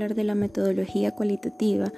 hablar de la metodología cualitativa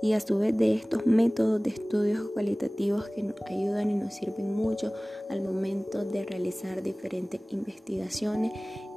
y a su vez de estos métodos de estudios cualitativos que nos ayudan y nos sirven mucho al momento de realizar diferentes investigaciones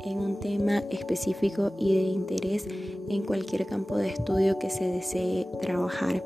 en un tema específico y de interés en cualquier campo de estudio que se desee trabajar.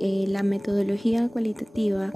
Eh, la metodología cualitativa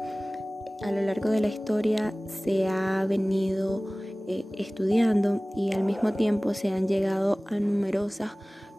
a lo largo de la historia se ha venido eh, estudiando y al mismo tiempo se han llegado a numerosas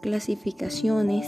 clasificaciones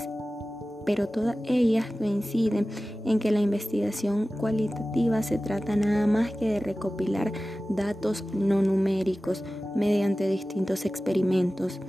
pero todas ellas coinciden en que la investigación cualitativa se trata nada más que de recopilar datos no numéricos mediante distintos experimentos.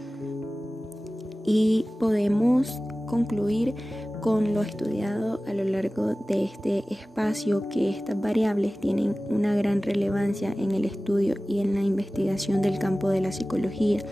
Y podemos concluir con lo estudiado a lo largo de este espacio que estas variables tienen una gran relevancia en el estudio y en la investigación del campo de la psicología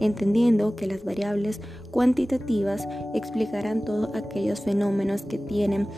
entendiendo que las variables cuantitativas explicarán todos aquellos fenómenos que tienen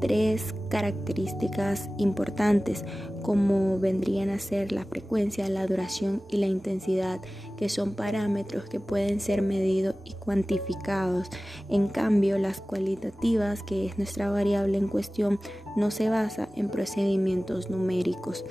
tres características importantes como vendrían a ser la frecuencia, la duración y la intensidad, que son parámetros que pueden ser medidos y cuantificados. En cambio, las cualitativas, que es nuestra variable en cuestión, no se basa en procedimientos numéricos.